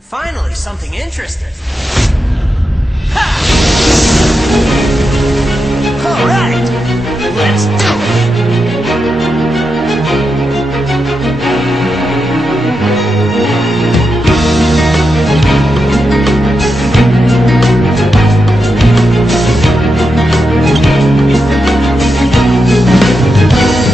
Finally, something interesting. Ha! Alright, let's do it!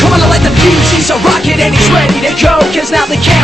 Come on, light the fuse, he's a rocket and he's ready to go Cause now the countdown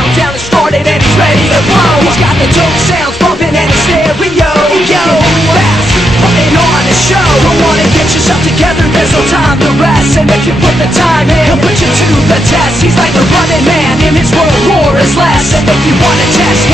And if you put the time in, he'll put you to the test. He's like the running man, in his world war is less And if you wanna test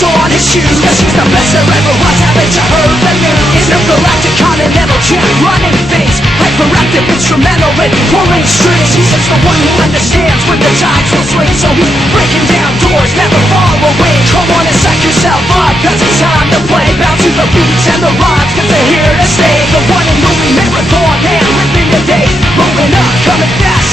on his shoes Cause he's the best there ever was. Haven't you heard the news? Is the galactic continental. Champ running things. Hyperactive, instrumental and pulling strings. He is the one who understands when the tides will swing. So he's breaking down doors, never far away. Come on and psych yourself up Cause it's time to play. Bounce to the beats and the rhymes Cause they're here to stay. The one and only marathon man Ripping the days, rolling up, coming fast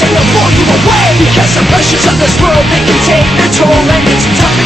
And they'll blow you away. Because the pressures of this world They can take their toll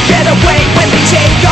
get away When they take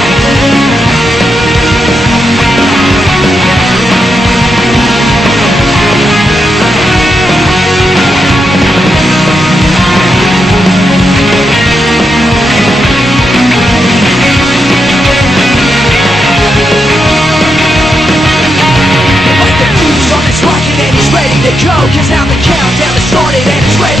Cause now the countdown has started and it's ready